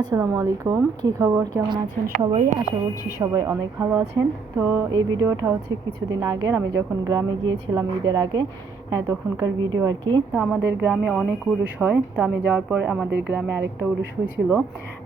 আসসালামু আলাইকুম। কি খবর? কেমন আছেন সবাই? আশা করছি সবাই অনেক ভালো আছেন। তো এই ভিডিওটা হচ্ছে কিছুদিন আগের। আমি যখন গ্রামে গিয়েছিলাম ঈদের আগে হ্যাঁ তখনকার ভিডিও আর কি। তো আমাদের গ্রামে অনেক উরুষ হয়। তো আমি যাওয়ার পর আমাদের গ্রামে আরেকটা উরুষ হয়েছিল।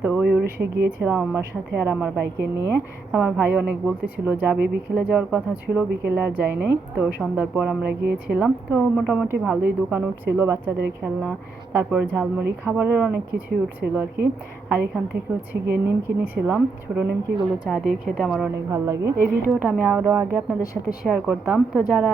তো ওই উরুষে গিয়েছিলাম আমার সাথে আর আমার বাইকে নিয়ে। আমার ভাই অনেক বলতেছিল, যাবে? বিকেলে যাওয়ার কথা ছিল, বিকেলে আর যাই নাই। তো সন্ধ্যার পর আমরা গিয়েছিলাম। তো মোটামুটি ভালোই দোকান উঠছিল, বাচ্চাদের খেলনা, তারপর ঝালমুড়ি, খাবারের অনেক কিছুই উঠছিল আর কি। আর এখান থেকে হচ্ছে গিয়ে নিমকি নিয়েছিলাম ছোটো নিমকিগুলো চা দিয়ে খেতে আমার অনেক ভালো লাগে। এই ভিডিওটা আমি আরও আগে আপনাদের সাথে শেয়ার করতাম। তো যারা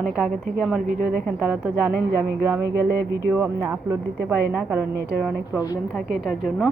অনেক আগে থেকে আমার ভিডিও দেখেন, তারা তো জানেন যে আমি গ্রামে গেলে ভিডিও আপলোড দিতে পারি না, কারণ নেটের অনেক প্রবলেম থাকে এটার জন্য।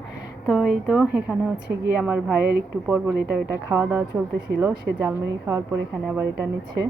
তো এই তো, এখানে হচ্ছে গিয়ে আমার ভাইয়ের একটু পর পরপর এটা ওইটা খাওয়া দাওয়া চলতেছিল। সে জালমুড়ি খাওয়ার পর এখানে আবার এটা নিচ্ছে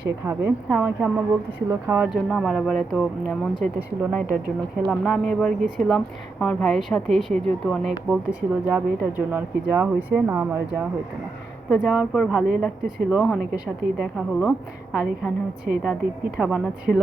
সে খাবে। তা আমাকে আম্মা বলতেছিল খাওয়ার জন্য, আমার আবার এত মন চাইতেছিল না, এটার জন্য খেলাম না। আমি এবার গেছিলাম আমার ভাইয়ের সাথে, সে যেহেতু অনেক বলতেছিল, যাবে, এটার জন্য আর কি যাওয়া হয়েছে না, আমার যাওয়া হইতো না। তো যাওয়ার পর ভালোই লাগতেছিল, অনেকের সাথেই দেখা হলো। আর এখানে হচ্ছে দাদি পিঠা বানাচ্ছিল।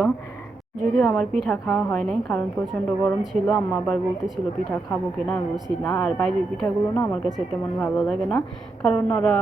যদিও আমার পিঠা খাওয়া হয় নাই, কারণ প্রচণ্ড গরম ছিল, আম্মা আবার বলতেছিল, পিঠা খাব কিনা? আমি বলছি, না, আর বাইরের পিঠাগুলো না আমার কাছে তেমন ভালো লাগে না, কারণ ওরা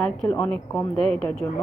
নারকেল অনেক কম দেয় এটার জন্য।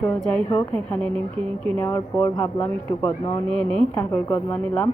তো যাই হোক, এখানে নিমকি নিমকি নেওয়ার পর ভাবলাম একটু কদমাও নিয়ে নেই, তারপর কদমা নিলাম।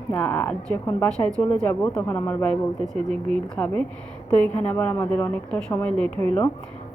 আর যখন বাসায় চলে যাব, তখন আমার ভাই বলতেছে যে গ্রিল খাবে। তো এখানে আবার আমাদের অনেকটা সময় লেট হইল।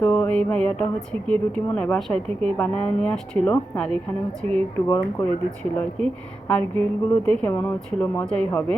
তো এই ভাইয়াটা হচ্ছে গিয়ে রুটি মনে বাসায় থেকে বানায় নিয়ে আসছিল, আর এখানে হচ্ছে গিয়ে একটু গরম করে দিচ্ছিল আর কি। আর গ্রিলগুলো দেখে মনে হচ্ছিল মজাই হবে।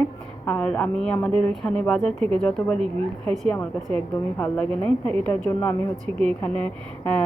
আর আমি আমাদের ওইখানে বাজার থেকে যতবারই গ্রিল খাইছি আমার কাছে একদমই ভালো লাগে নাই। তা এটার জন্য আমি হচ্ছে গিয়ে এখানে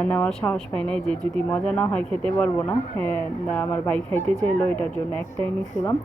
নেওয়ার সাহস পাই নাই যে যদি মজা না হয় খেতে পারব না। হ্যাঁ, আমার ভাই খাইতে চাইলো এটার জন্য একটাই নিয়েছিলাম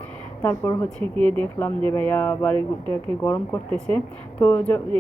তারপর হচ্ছে গিয়ে দেখলাম যে ভাইয়া আবার এটাকে গরম করতেছে। তো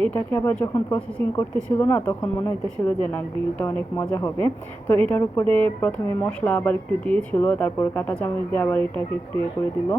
এটাকে আবার যখন প্রসেসিং করতেছিল না, তখন মনে হইতেছিল যে না গ্রিলটা অনেক মজা হবে। তো এটার উপরে প্রথমে মশলা আবার একটু দিয়েছিল, তারপর কাঁটা চামচ দিয়ে আবার এটাকে একটু ইয়ে করে দিল,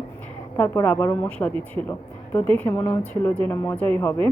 তারপর আবারও মশলা দিচ্ছিল। তো দেখে মনে হচ্ছিল যে না, মজাই হবে।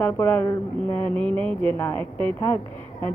তারপর আর নেই নেই যে না, একটাই থাক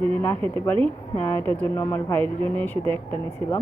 যদি না খেতে পারি এটার জন্য আমার ভাইয়ের জন্যই শুধু একটা নিয়েছিলাম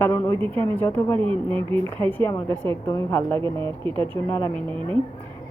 কারণ ওইদিকে আমি যতবারই গ্রিল খাইছি, আমার কাছে একদমই ভালো লাগে না আর কি। এটার জন্য আর আমি নেই নেই।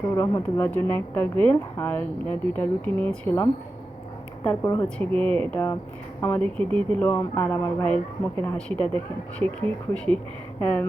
তো রহমতুল্লাহর জন্য একটা গ্রিল আর দুইটা রুটি নিয়েছিলাম। তারপর হচ্ছে গিয়ে এটা আমাদেরকে দিয়ে দিল আর আমার ভাইয়ের মুখের হাসিটা দেখেন, সে কি খুশি।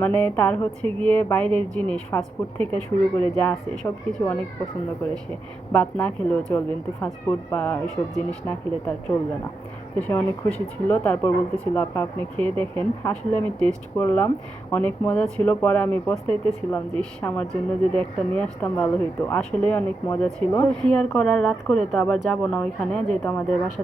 মানে তার হচ্ছে গিয়ে বাইরের জিনিস ফাস্টফুড থেকে শুরু করে যা আছে সব কিছু অনেক পছন্দ করে সে। ভাত না খেলেও চলবে, কিন্তু ফাস্টফুড বা এইসব জিনিস না খেলে তার চলবে না। তো সে অনেক খুশি ছিল, তারপর বলতেছিল, আপা, আপনি খেয়ে দেখেন, আসলে আমি টেস্ট করলাম, অনেক মজা ছিল, পরে আমি পস্তাইতেছিলাম যে, ইস, আমার জন্য যদি একটা নিয়ে আসতাম ভালো হইতো। আসলেই অনেক মজা ছিল। কি আর করার, রাত করে তো আবার যাব না ওইখানে, যেহেতু আমাদের বাসা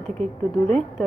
থেকে একটু দূরে, তো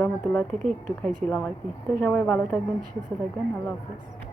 রহমতুল্লাহ থেকে একটু খাইছিলাম আর কি। তো সবাই ভালো থাকবেন, সুস্থ থাকবেন, আল্লাহ হাফেজ।